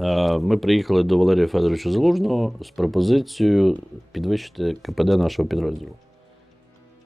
Е, Ми приїхали до Валерія Федоровича Залужного з пропозицією підвищити КПД нашого підрозділу.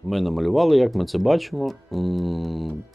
Ми намалювали, як ми це бачимо.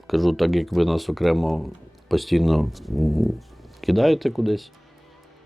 Кажу, так як ви нас окремо постійно кидаєте кудись,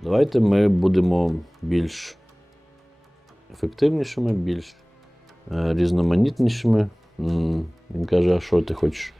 давайте ми будемо більш ефективнішими, більш е, різноманітнішими. Він каже: а що ти хочеш?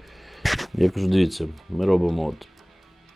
Я кажу, дивіться, ми робимо от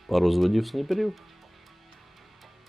пару зводів снайперів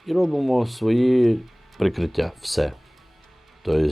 і робимо свої прикриття. Все. Тобто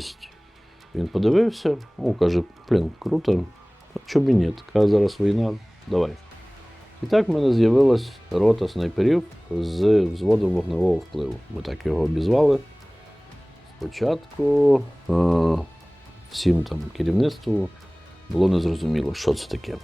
він подивився, о, каже, блін, круто, чому і ні? Така зараз війна, давай. І так в мене з'явилась рота снайперів з взводом вогневого впливу. Ми так його обізвали. Спочатку е, всім там керівництву було незрозуміло, що це таке.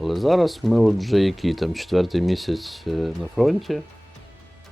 Але зараз ми от вже який там четвертий місяць е, на фронті,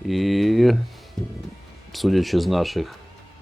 і судячи з наших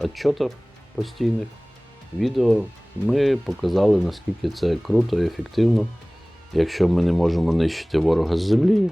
відчотів постійних, відео, ми показали, наскільки це круто і ефективно. Якщо ми не можемо нищити ворога з землі,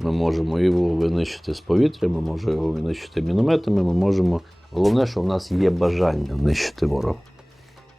ми можемо його винищити з повітря, ми можемо його винищити мінометами, ми можемо. Головне, що в нас є бажання нищити ворога.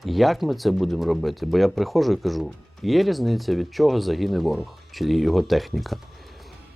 Як ми це будемо робити? Бо я приходжу і кажу: є різниця, від чого загине ворог чи його техніка.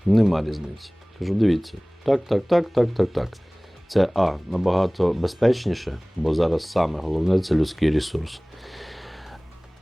Нема різниці. Кажу, дивіться, так, так, так, так, так, так. Це А, набагато безпечніше, бо зараз саме головне це людський ресурс.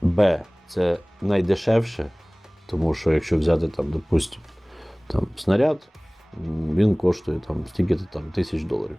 Б, це найдешевше, тому що якщо взяти там, допустимо, там, снаряд, він коштує там стільки-то там тисяч доларів.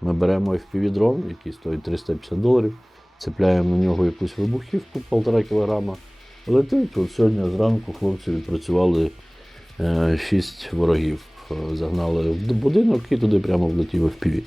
Ми беремо FPV-дрон, який стоїть 350 доларів, цепляємо на нього якусь вибухівку 1,5 кг. Летить, от сьогодні зранку хлопці відпрацювали 6 ворогів. Е, Загнали в будинок і туди прямо влетів FPV.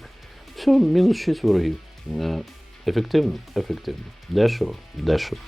Все, мінус 6 ворогів. Е, Ефективно? Ефективно. Дешево? Дешево.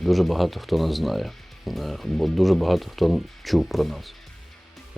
Дуже багато хто нас знає, е, бо дуже багато хто чув про нас.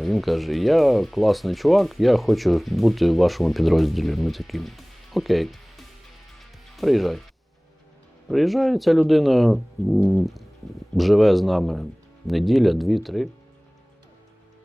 Він каже: Я класний чувак, я хочу бути в вашому підрозділі. Ми такі, окей, приїжджай. Приїжджає ця людина, живе з нами неділя, дві-три.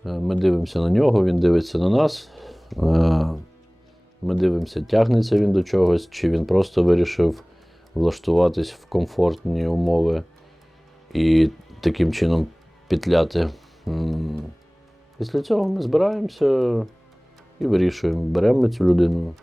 Е, Ми дивимося на нього, він дивиться на нас. Е, Ми дивимося, тягнеться він до чогось, чи він просто вирішив влаштуватись в комфортні умови і таким чином петляти. Після цього ми збираємося і вирішуємо, беремо цю людину.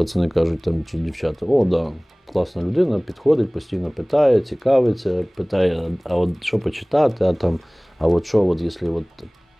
Пацани кажуть там чи дівчата, о, да, класна людина, підходить, постійно питає, цікавиться, питає, а от що почитати, а там, а от що, от, якщо от,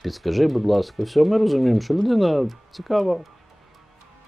підскажи, будь ласка, все, ми розуміємо, що людина цікава,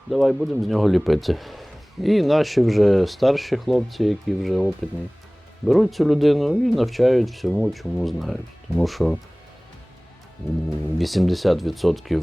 давай будемо з нього ліпити. І наші вже старші хлопці, які вже опитні, беруть цю людину і навчають всьому, чому знають. Тому що 80%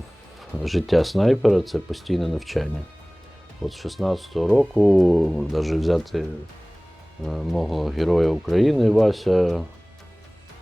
життя снайпера це постійне навчання. От з 16-го року, навіть взяти е, мого героя України Вася,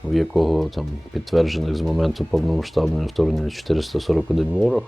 в якого там підтверджених з моменту повномасштабного вторгнення 441 ворог,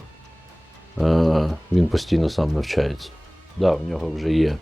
е, він постійно сам навчається. Да, в нього вже є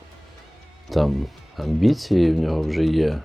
там амбіції, в нього вже є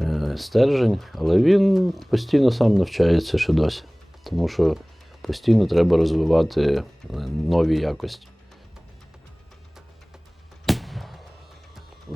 е, стержень, але він постійно сам навчається ще досі. Тому що постійно треба розвивати нові якості.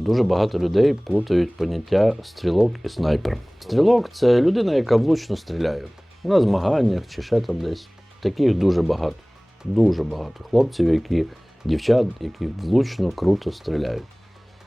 Дуже багато людей плутають поняття стрілок і снайпер. Стрілок це людина, яка влучно стріляє. На змаганнях чи ще там десь. Таких дуже багато. Дуже багато хлопців, які дівчат, які влучно круто стріляють.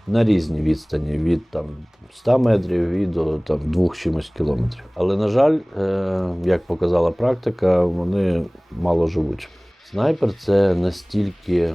На різні відстані від там 100 метрів і до там, 2 чимось кілометрів. Але, на жаль, е, як показала практика, вони мало живуть. Снайпер це настільки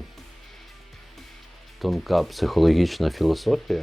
тонка психологічна філософія.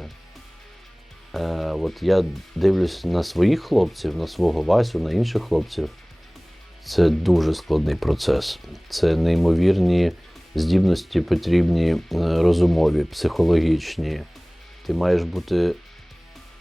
Е, от я дивлюсь на своїх хлопців, на свого Васю, на інших хлопців. Це дуже складний процес. Це неймовірні здібності потрібні е, розумові, психологічні. Ти маєш бути,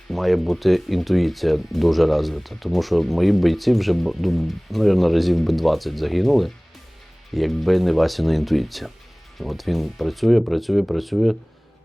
має бути інтуїція дуже розвита. Тому що мої бойці вже, б- ну, мабуть, разів би 20 загинули, якби не Васіна інтуїція. От він працює, працює, працює.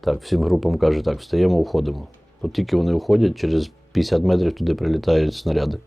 Так, всім групам каже, так, встаємо, уходимо. От тільки вони уходять, через 50 метрів туди прилітають снаряди.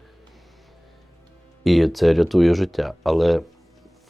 І це рятує життя. Але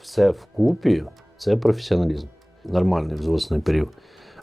все вкупі це професіоналізм. Нормальний взводний період.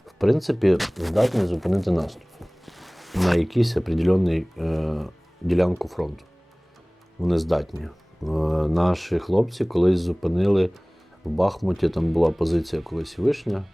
В принципі, здатний зупинити наступ на якийсь определенний е, ділянку фронту. Вони здатні. Е, наші хлопці колись зупинили в Бахмуті, там була позиція колись вишня.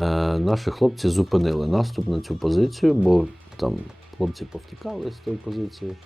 Е, наші хлопці зупинили наступ на цю позицію, бо там хлопці повтікали з тої позиції.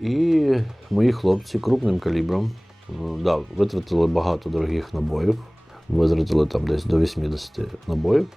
І мої хлопці крупним калібром е, да, витратили багато дорогих набоїв, витратили там десь до 80 набоїв,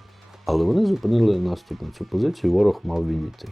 але вони зупинили наступ на цю позицію, і ворог мав відійти.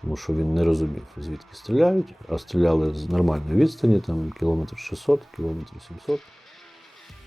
Тому що він не розумів, звідки стріляють, а стріляли з нормальної відстані, там кілометр 600, кілометр 700.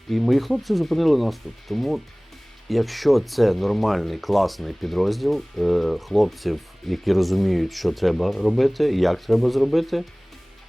І мої хлопці зупинили наступ. Тому, якщо це нормальний, класний підрозділ е, хлопців, які розуміють, що треба робити, як треба зробити,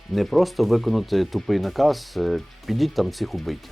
не просто виконати тупий наказ, е, підіть там всіх убийте.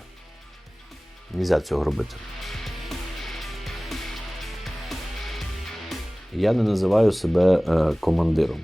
Нельзя цього робити. Я не називаю себе е, командиром.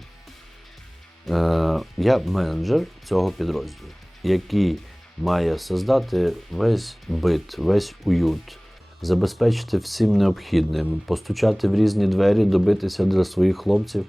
Я менеджер цього підрозділу, який має создати весь бит, весь уют, забезпечити всім необхідним, постучати в різні двері, добитися для своїх хлопців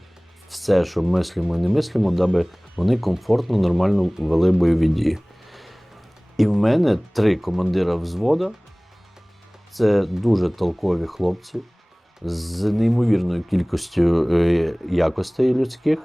все, що мислимо і не мислимо, даби вони комфортно, нормально вели бойові дії. І в мене три командира взвода. Це дуже толкові хлопці з неймовірною кількістю е, якостей людських,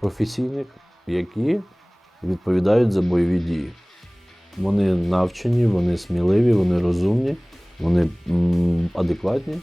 професійних, які відповідають за бойові дії. Вони навчені, вони сміливі, вони розумні, вони адекватні,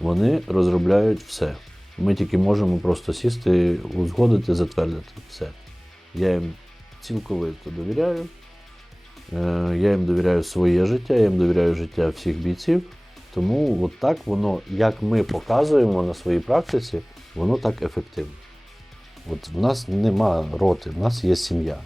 вони розробляють все. Ми тільки можемо просто сісти, узгодити, затвердити все. Я їм цілковито довіряю. Е, Я їм довіряю своє життя, я їм довіряю життя всіх бійців. Тому от так воно, як ми показуємо на своїй практиці, воно так ефективно. От в нас нема роти, в нас є сім'я.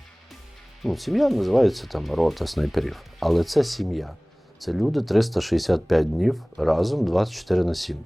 Ну, сім'я називається там рота снайперів, але це сім'я. Це люди 365 днів разом 24 на 7.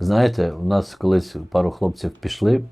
Знаєте, у нас колись пару хлопців пішли.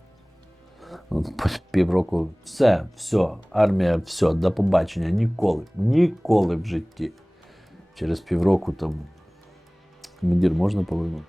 Півроку все, все, армія, все, до побачення. Ніколи, ніколи в житті. Через півроку там командир можна повернути.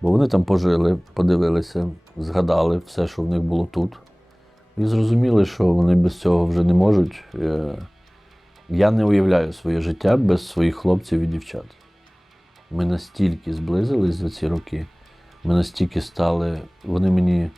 Бо вони там пожили, подивилися, згадали все, що в них було тут. І зрозуміли, що вони без цього вже не можуть. Е, Я не уявляю своє життя без своїх хлопців і дівчат. Ми настільки зблизились за ці роки, ми настільки стали. Вони мені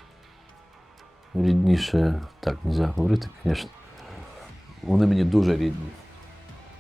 рідніше, так не можна говорити, звісно. Вони мені дуже рідні.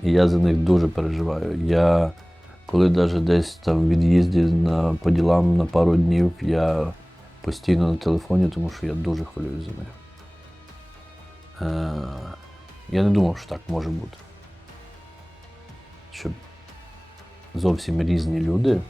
І я за них дуже переживаю. Я коли навіть десь там від'їзді на, по ділам на пару днів, я постійно на телефоні, тому що я дуже хвилююсь за них. Е, я не думав, що так може бути. Щоб зовсім різні люди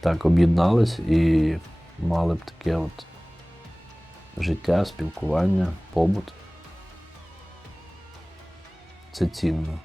так об'єднались і мали б таке от життя, спілкування, побут. Це цінно.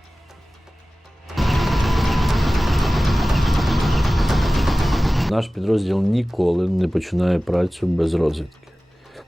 Наш підрозділ ніколи не починає працю без розвідки.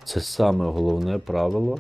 Це саме головне правило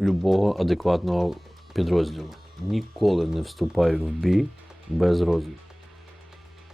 любого адекватного підрозділу. Ніколи не вступай в бій без розвідки.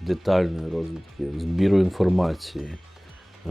Детальної розвідки, збіру інформації,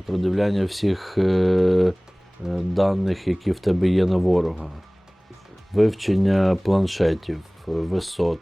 продивляння всіх е, е, даних, які в тебе є на ворога, вивчення планшетів, висот,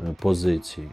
е, позицій.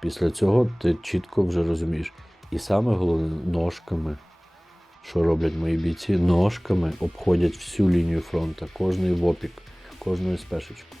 Після цього ти чітко вже розумієш. І саме головне ножками. Що роблять мої бійці? Ножками обходять всю лінію фронту, кожний вопік, кожну спешечку.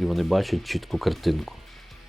І вони бачать чітку картинку.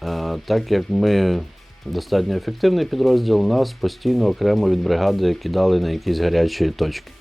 А, так як ми достатньо ефективний підрозділ, нас постійно окремо від бригади кидали на якісь гарячі точки.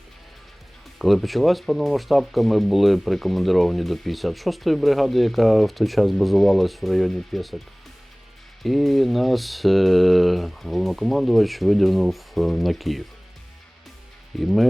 Коли почалась повномасштабка, ми були прикомандировані до 56-ї бригади, яка в той час базувалась в районі Пєсок. І нас е, головнокомандувач видягнув е, на Київ. І ми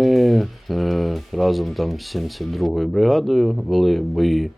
е, разом там з 72-ю бригадою вели бої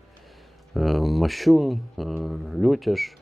е, Мащун, е, Лютяш.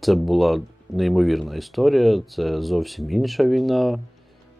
Це була неймовірна історія, це зовсім інша війна.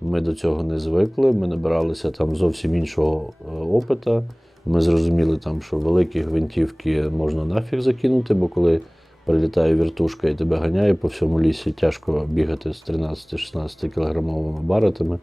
Ми до цього не звикли, ми набиралися там зовсім іншого опита. Ми зрозуміли, там, що великі гвинтівки можна нафіг закинути, бо коли прилітає віртушка і тебе ганяє по всьому лісі, тяжко бігати з 13-16 кілограмовими баретами.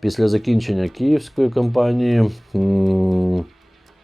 Після закінчення київської кампанії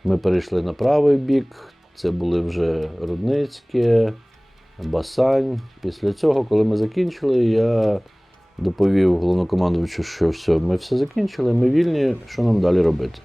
ми перейшли на правий бік. Це були вже Рудницьке, Басань. Після цього, коли ми закінчили, я доповів головнокомандувачу, що все, ми все закінчили, ми вільні, що нам далі робити.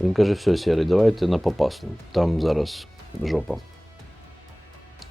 Він каже: все, Сірий, давайте на Попасну. Там зараз жопа.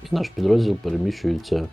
І наш підрозділ переміщується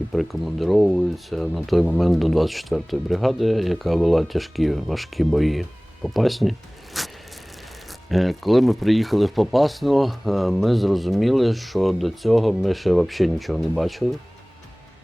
і прикомандировується на той момент до 24-ї бригади, яка вела тяжкі важкі бої Попасні. Е, Коли ми приїхали в Попасну, е, ми зрозуміли, що до цього ми ще взагалі нічого не бачили.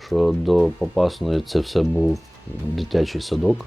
Що до Попасної це все був дитячий садок.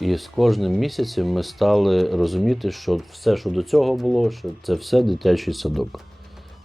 І з кожним місяцем ми стали розуміти, що все, що до цього було, це все дитячий садок.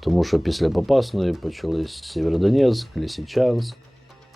Тому що після Попасної почались Сєвєродонецьк, Лісичанськ,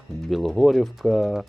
Білогорівка,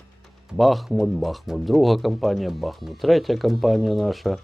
Бахмут, Бахмут друга кампанія, Бахмут третя кампанія наша.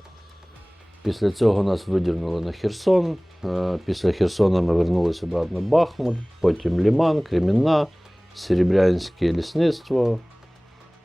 Після цього нас видірнули на Херсон. Е, Після Херсона ми вернулися обратно в Бахмут, потім Ліман, Кремінна, Серебрянське лісництво.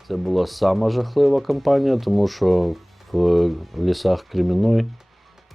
Це була сама жахлива кампанія, тому що в лісах Кремінної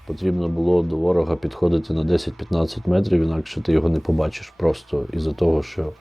потрібно було до ворога підходити на 10-15 метрів, інакше ти його не побачиш просто із-за того, що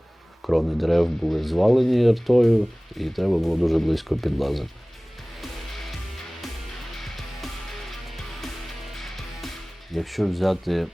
крони дерев були звалені артою, і треба було дуже близько підлазити. Якщо взяти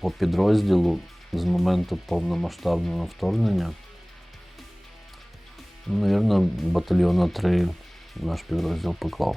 по підрозділу з моменту повномасштабного вторгнення, ну, Навірно, батальйона 3 наш підрозділ поклав.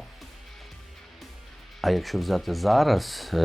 А якщо взяти зараз е,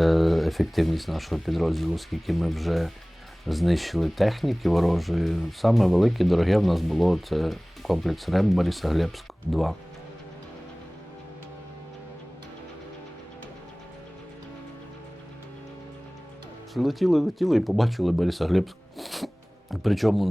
ефективність нашого підрозділу, оскільки ми вже знищили техніки ворожої, саме велике дороге в нас було це комплекс РЕБ Борисоглебськ 2. Летіли, летіли і побачили Борисоглебськ. Причому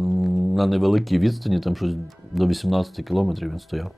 на невеликій відстані, там щось до 18 кілометрів він стояв.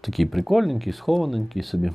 Такий прикольненький, схованенький собі.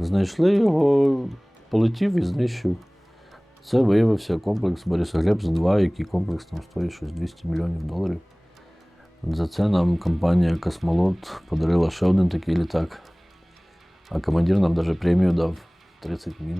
Знайшли його, полетів і знищив. Це виявився комплекс Борисоглебськ 2, який комплекс там стоїть щось 200 мільйонів доларів. За це нам компанія Космолот подарила ще один такий літак. А командир нам навіть премію дав 30 мін.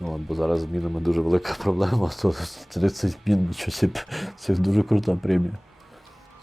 Ну, бо зараз з мінами дуже велика проблема, то 30 мін, собі, це дуже крута премія.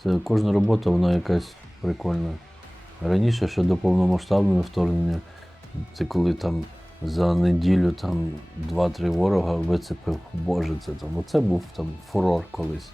Це кожна робота, вона якась прикольна. Раніше, ще до повномасштабного вторгнення, це коли там за неділю там 2-3 ворога вицепив, боже, це там. Оце був там фурор колись.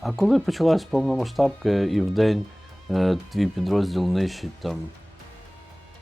А коли почалась повномасштабка і в день е, твій підрозділ нищить там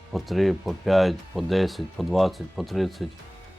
по 3, по 5, по 10, по 20, по 30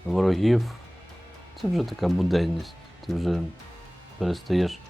ворогів, це вже така буденність. Ти вже перестаєш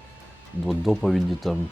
до доповіді там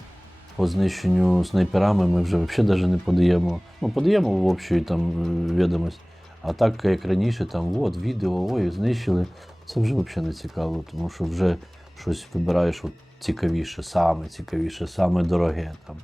по знищенню снайперами ми вже взагалі навіть не подаємо. Ну, подаємо в общу там е, відомість. А так, як раніше, там от відео, ой, знищили, це вже взагалі не цікаво, тому що вже щось вибираєш от цікавіше, саме цікавіше, саме дороге. Там.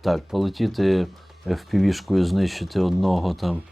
Так, полетіти FPV-шкою, знищити одного там.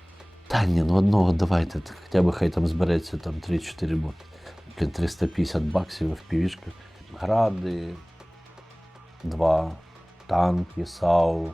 Та ні, ну одного давайте, хоча б хай там збереться там 3-4 бо блін, 350 баксів FPV-шка. Гради, два, танки, САУ.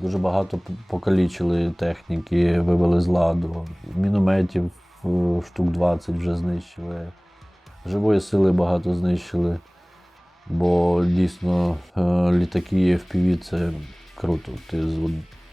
Дуже багато покалічили техніки, вивели з ладу. Мінометів е, штук 20 вже знищили. Живої сили багато знищили. Бо дійсно е, літаки FPV це круто. Ти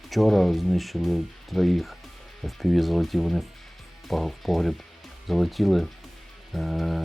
вчора знищили троїх FPV залетів, вони в погріб залетіли, е,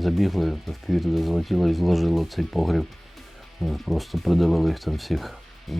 забігли, FPV туди залетіло і зложило цей погріб. Ну, Просто придавили їх там всіх. Е,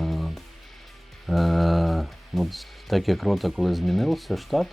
Е, от так як рота, коли змінився штат,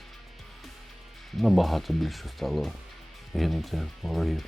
набагато більше стало гинути ворогів.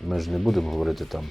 Ми ж не будемо говорити там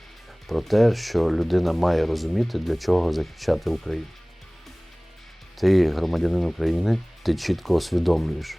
про те, що людина має розуміти, для чого захищати Україну. Ти громадянин України, ти чітко усвідомлюєш,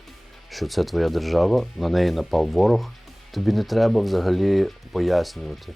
що це твоя держава, на неї напав ворог, Тобі не треба взагалі пояснювати.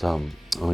Там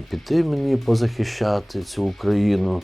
піти мені позахищати цю Україну,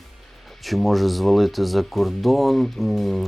чи може звалити за кордон.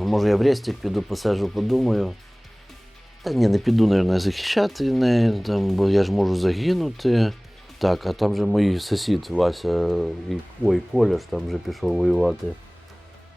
Може, я в Рестік піду посежу, подумаю. Та ні, не піду, мабуть, захищати неї, там, бо я ж можу загинути. Так, а там же мій сусід Вася, і, ой, Коля ж там вже пішов воювати.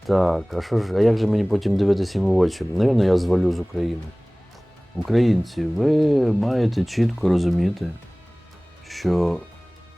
Так, а що ж, а як же мені потім дивитися йому в очі? Навірно, я звалю з України. Українці, ви маєте чітко розуміти, що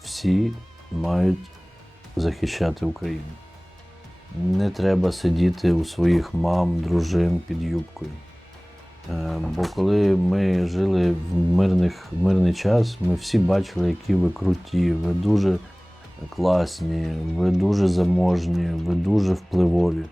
всі мають захищати Україну. Не треба сидіти у своїх мам, дружин під юбкою. Е, Бо коли ми жили в мирних, мирний час, ми всі бачили, які ви круті, ви дуже класні, ви дуже заможні, ви дуже впливові.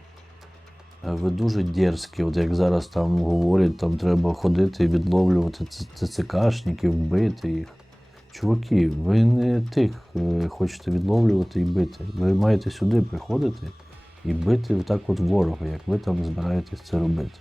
Е, Ви дуже дерзкі, от як зараз там говорять, там треба ходити і відловлювати ЦЦКшників, бити їх. Чуваки, ви не тих е, хочете відловлювати і бити. Ви маєте сюди приходити і бити так от ворога, як ви там збираєтесь це робити.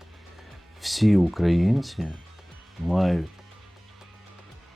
Всі українці мають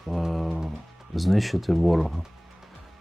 е, знищити ворога.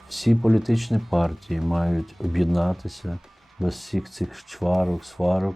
Всі політичні партії мають об'єднатися без всіх цих чварок, сварок,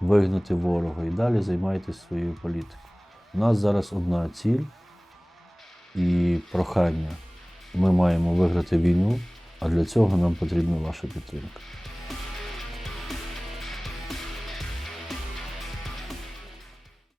вигнати ворога і далі займайтесь своєю політикою. У нас зараз одна ціль і прохання. Ми маємо виграти війну, а для цього нам потрібна ваша підтримка.